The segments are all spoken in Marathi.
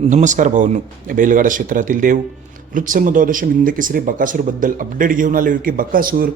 नमस्कार भावनू बैलगाडा क्षेत्रातील देव वृत्सम द्वादशम हिंद केसरी बकासूरबद्दल अपडेट घेऊन आले की बकासूर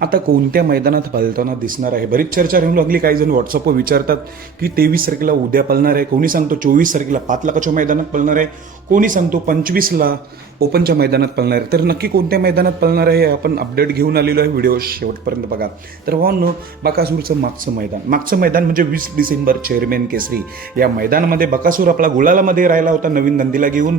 आता कोणत्या मैदानात पालताना दिसणार आहे? बरीच चर्चा राहून लागली. काही जण व्हॉट्सअपवर विचारतात की तेवीस तारखेला उद्या पलणार आहे? कोणी सांगतो चोवीस तारखेला पाच लाखाच्या मैदानात पळणार आहे? कोणी सांगतो पंचवीसला ओपनच्या मैदानात पळणार आहे? तर नक्की कोणत्या मैदानात पळणार आहे हे आपण अपडेट घेऊन आलेलो आहे. व्हिडिओ शेवटपर्यंत बघा. तर वाहन बकासूरचं मागचं मैदान. मागचं मैदान म्हणजे वीस डिसेंबर चेअरमॅन केसरी. या मैदानामध्ये बकासूर आपला गुलालामध्ये राहिला होता नवीन नंदीला घेऊन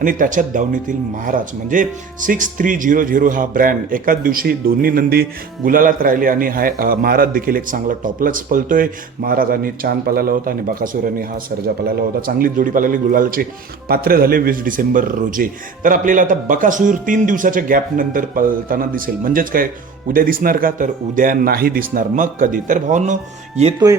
आणि त्याच्यात धावणीतील महाराज म्हणजे सिक्स थ्री झिरो झिरो हा ब्रँड एकाच दिवशी दोन्ही नंदी गुलालात राहिले आणि हाय महाराज देखील एक चांगला टॉपलाच पलतोय महाराजांनी चांद पलाला होता आणि बकासूरांनी हा सर्जा पलाला होता. चांगली जोडी पळाली. गुलालाचे पात्र झाले वीस डिसेंबर रोजी. तर आपल्याला आता बकासूर तीन दिवसाच्या गॅपनंतर पलताना पळताना दिसेल. म्हणजेच काय? उद्या दिसणार का? तर उद्या नाही दिसणार. मग कधी? तर भावांनो येतोय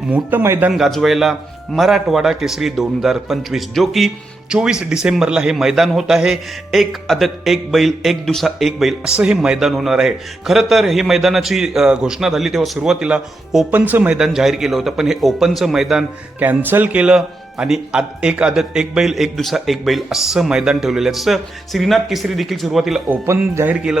मोठं मैदान गाजवायला मराठवाडा केसरी दोन हजार पंचवीस जो की चोवीस डिसेंबरला हे मैदान होत आहे. एक आदत एक बैल एक दुसा एक बैल असं हे मैदान होणार आहे. खरं तर हे मैदानाची घोषणा झाली तेव्हा सुरुवातीला ओपनचं मैदान जाहीर केलं होतं पण हे ओपनचं मैदान कॅन्सल केलं. आणि आद एक आदत एक बैल एक दुसा एक बैल असं मैदान ठेवलेलं आहे. जसं श्रीनाथ केसरी देखील सुरुवातीला ओपन जाहीर केलं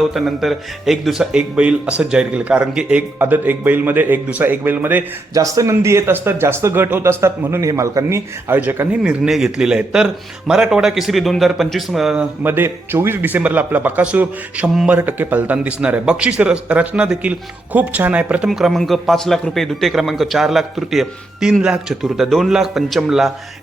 होतं नंतर एक दुसा एक बैल असंच जाहीर केलं. कारण की एक आदत एक बैलमध्ये एक दुसा एक बैलमध्ये जास्त नंदी येत असतात जास्त गट होत असतात म्हणून हे मालकांनी आयोजकांनी निर्णय घेतलेला आहे. तर मराठवाडा केसरी दोन हजार पंचवीसमध्ये चोवीस डिसेंबरला आपला बकासूर शंभर टक्के पलताना दिसणार आहे. बक्षीस र- रचना देखील खूप छान आहे. प्रथम क्रमांक पाच लाख रुपये द्वितीय क्रमांक चार लाख तृतीय तीन लाख चतुर्थ दोन लाख पंचमला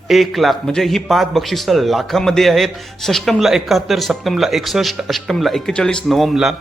एक लाख. म्हणजे ही पाच बक्षिसं लाखामध्ये आहेत. षष्टमला एकाहत्तर सप्तमला एकसष्ट अष्टमला एक्केचाळीस नवमला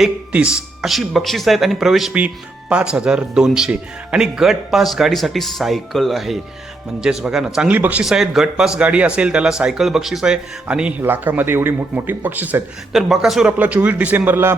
एकतीस. अशी बक्षीस आहेत आणि प्रवेश फी पाच हजार दोनशे. आणि गट पास गाडीसाठी सायकल आहे. म्हणजेच बघा ना चांगली बक्षीस आहेत. गट पास गाडी असेल त्याला सायकल बक्षीस आहे आणि लाखामध्ये एवढी मोठमोठी बक्षीस आहेत. तर बकासूर आपला चोवीस डिसेंबरला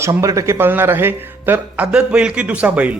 शंभर टक्के पालणार आहे. तर आदत बैल की दुसा बैल?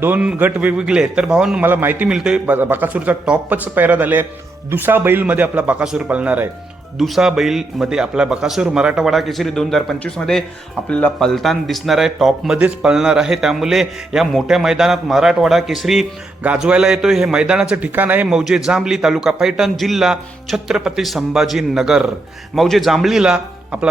दोन गट वेगवेगळे तर भावांनो मला माहिती मिळते बाकासूरचा टॉपच पैरा आहे दुसा बैलमध्ये आपला बाकासूर पालणार आहे. दुसा बैलमध्ये आपला बकासूर मराठवाडा केसरी दोन हजार पंचवीसमध्ये आपल्याला पलतान दिसणार आहे. टॉपमध्येच पळणार आहे. त्यामुळे या मोठ्या मैदानात मराठवाडा केसरी गाजवायला येतोय. हे मैदानाचं ठिकाण आहे मौजे जांभली तालुका पैठण जिल्हा छत्रपती संभाजीनगर. मौजे जांभलीला आपला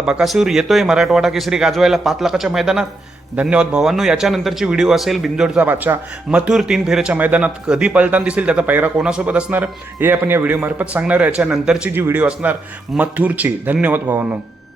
बकासूर येतोय मराठवाडा केसरी गाजवायला पाच लाखाच्या मैदानात. धन्यवाद भावांनो याच्यानंतरची व्हिडिओ असेल बिंदोडचा बादशाह. मथुर तीन फेऱ्याच्या मैदानात कधी पलताना दिसेल त्याचा पैरा कोणासोबत असणार? हे आपण या व्हिडिओमार्फत सांगणार आहे. याच्यानंतरची जी व्हिडिओ असणार मथुरची. धन्यवाद भावांनो.